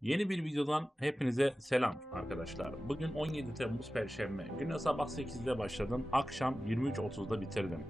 Yeni bir videodan hepinize selam arkadaşlar. Bugün 17 Temmuz Perşembe. Güne sabah 8'de başladım. Akşam 23.30'da bitirdim.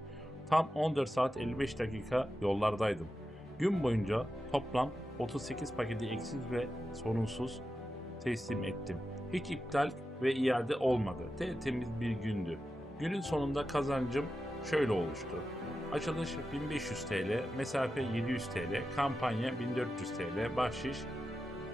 Tam 14 saat 55 dakika yollardaydım. Gün boyunca toplam 38 paketi eksiz ve sorunsuz teslim ettim. Hiç iptal ve iade olmadı. Tertemiz bir gündü. Günün sonunda kazancım şöyle oluştu. Açılış 1500 TL, mesafe 700 TL, kampanya 1400 TL, bahşiş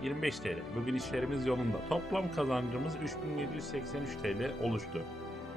25 TL. Bugün işlerimiz yolunda. Toplam kazancımız 3783 TL oluştu.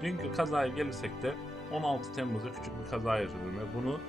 Dünkü kazaya gelirsek de 16 Temmuz'da küçük bir kaza yaşadım ve bunu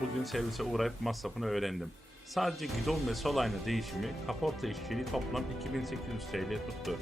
bugün servise uğrayıp masrafını öğrendim. Sadece gidon ve sol ayna değişimi kaporta işçiliği toplam 2800 TL tuttu.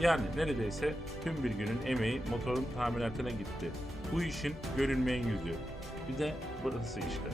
Yani neredeyse tüm bir günün emeği motorun tamiratına gitti. Bu işin görünmeyen yüzü. Bir de burası işte.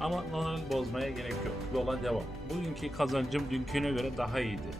Ama moral bozmaya gerek yok. Yola devam. Bugünkü kazancım dünküne göre daha iyiydi.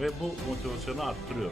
Ve bu motivasyonu arttırıyor.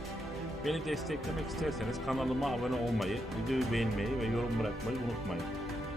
Beni desteklemek isterseniz kanalıma abone olmayı, videoyu beğenmeyi ve yorum bırakmayı unutmayın.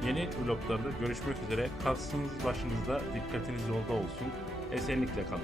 Yeni vloglarda görüşmek üzere. Kalsınız başınızda, dikkatiniz yolda olsun. Esenlikle kalın.